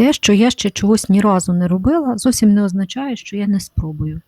Те, що я ще чогось ні разу не робила, зовсім не означає, що я не спробую.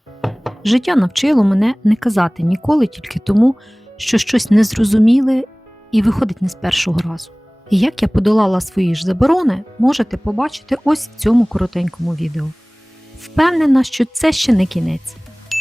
Життя навчило мене не казати ніколи тільки тому, що щось незрозуміле і виходить не з першого разу. І як я подолала свої ж заборони, можете побачити ось в цьому коротенькому відео. Впевнена, що це ще не кінець.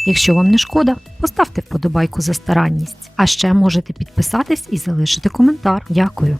Якщо вам не шкода, поставте вподобайку за старанність, а ще можете підписатись і залишити коментар. Дякую.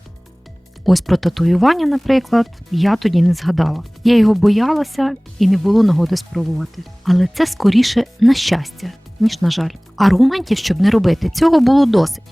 Ось про татуювання, наприклад, я тоді не згадала. Я його боялася і не було нагоди спробувати. Але це скоріше на щастя, ніж на жаль. Аргументів, щоб не робити цього, було досить.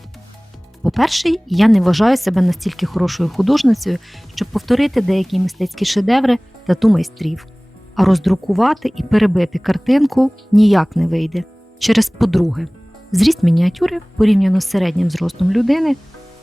По-перше, я не вважаю себе настільки хорошою художницею, щоб повторити деякі мистецькі шедеври тату майстрів. А роздрукувати і перебити картинку ніяк не вийде. Через по-друге, зріст мініатюри порівняно з середнім зростом людини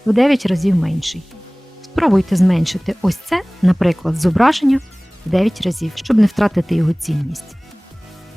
в 9 разів менший. Спробуйте зменшити ось це, наприклад, зображення в 9 разів, щоб не втратити його цінність.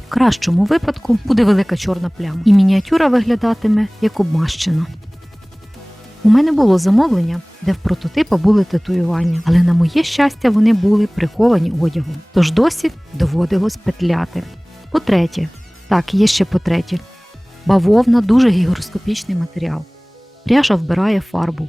В кращому випадку буде велика чорна пляма, і мініатюра виглядатиме як обмащена. У мене було замовлення, де в прототипа були татуювання, але на моє щастя вони були приховані одягом, тож досі доводилось петляти. По-третє, так, є ще по-третє, бавовна дуже гігроскопічний матеріал. Пряжа вбирає фарбу,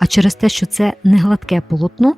а через те, що це не гладке полотно,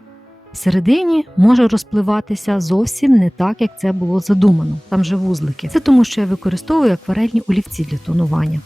всередині може розпливатися зовсім не так, як це було задумано. Там же вузлики. Це тому, що я використовую акварельні олівці для тонування.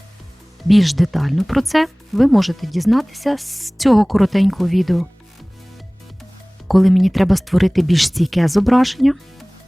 Більш детально про це ви можете дізнатися з цього коротенького відео. Коли мені треба створити більш стійке зображення,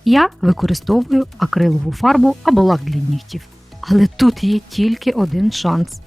я використовую акрилову фарбу або лак для нігтів. Але тут є тільки один шанс.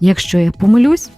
Якщо я помилюсь,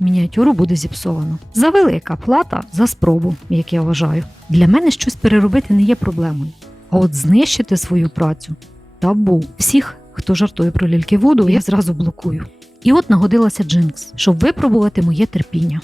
мініатюру буде зіпсовано. Завелика плата за спробу, як я вважаю. Для мене щось переробити не є проблемою. А от знищити свою працю табу. Всіх, хто жартує про лільки воду, я зразу блокую. І от нагодилася Джинкс, щоб випробувати моє терпіння.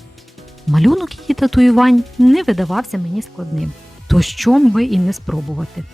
Малюнок її татуювань не видавався мені складним, то що би і не спробувати.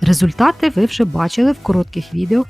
Результати ви вже бачили в коротких відео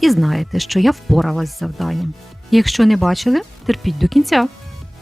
і знаєте, що я впоралась з завданням. Якщо не бачили, терпіть до кінця.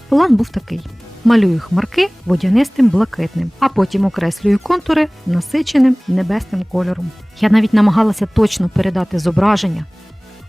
План був такий: малюю хмарки водянистим блакитним, а потім окреслюю контури насиченим небесним кольором. Я навіть намагалася точно передати зображення,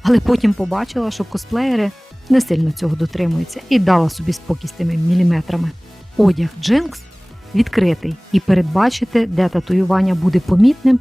але потім побачила, що косплеєри не сильно цього дотримуються і дала собі спокій з тими міліметрами. Одяг Джинкс відкритий, і передбачити, де татуювання буде помітним,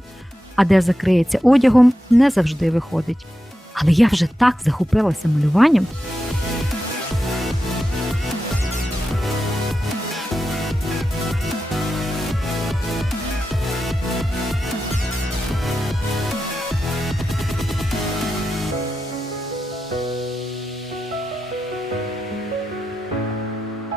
а де закриється одягом, не завжди виходить. Але я вже так захопилася малюванням.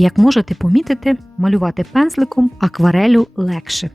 Як можете помітити, малювати пензликом акварелю легше.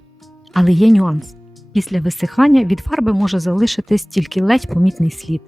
Але є нюанс. Після висихання від фарби може залишитись тільки ледь помітний слід.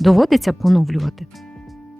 Доводиться поновлювати.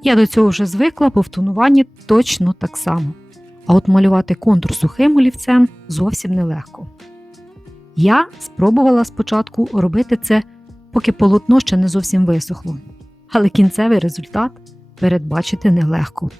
Я до цього вже звикла, тонуванні точно так само. А от малювати контур сухим олівцем зовсім нелегко. Я спробувала спочатку робити це, поки полотно ще не зовсім висохло, але кінцевий результат передбачити нелегко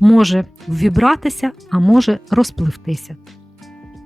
може ввібратися, а може розпливтися.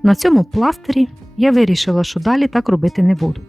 На цьому пластирі я вирішила, що далі так робити не буду.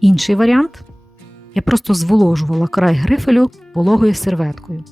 Інший варіант я просто зволожувала край грифелю вологою серветкою.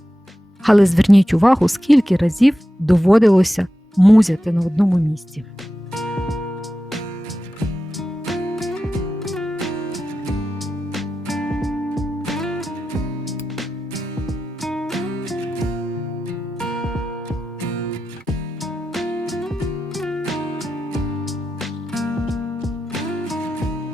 Але зверніть увагу, скільки разів доводилося музяти на одному місці.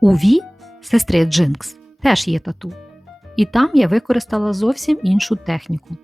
У Ві, сестри Джинкс, теж є тату. І там я використала зовсім іншу техніку.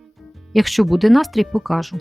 Якщо буде настрій, покажу.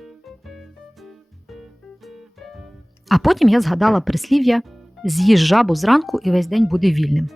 А потім я згадала прислів'я з'їж жабу зранку і весь день буде вільним.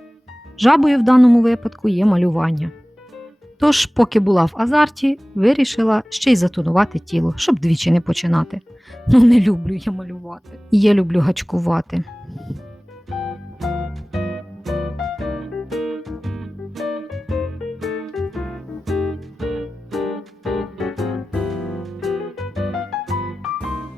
Жабою в даному випадку є малювання. Тож, поки була в азарті, вирішила ще й затонувати тіло, щоб двічі не починати. Ну, не люблю я малювати. Я люблю гачкувати.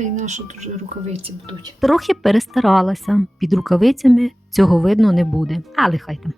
Ай, і наші дуже рукавиці будуть? Трохи перестаралася, під рукавицями цього видно не буде, але хай там.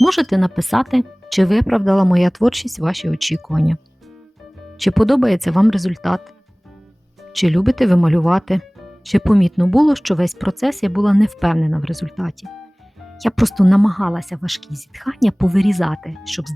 Можете написати, чи виправдала моя творчість ваші очікування, чи подобається вам результат, чи любите ви малювати, чи помітно було, що весь процес я була не впевнена в результаті. Я просто намагалася важкі зітхання повирізати, щоб,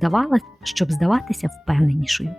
щоб здаватися впевненішою.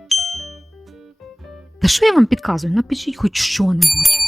Та що я вам підказую? Напишіть хоч що-небудь.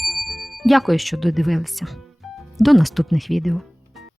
Дякую, що додивилися. До наступних відео.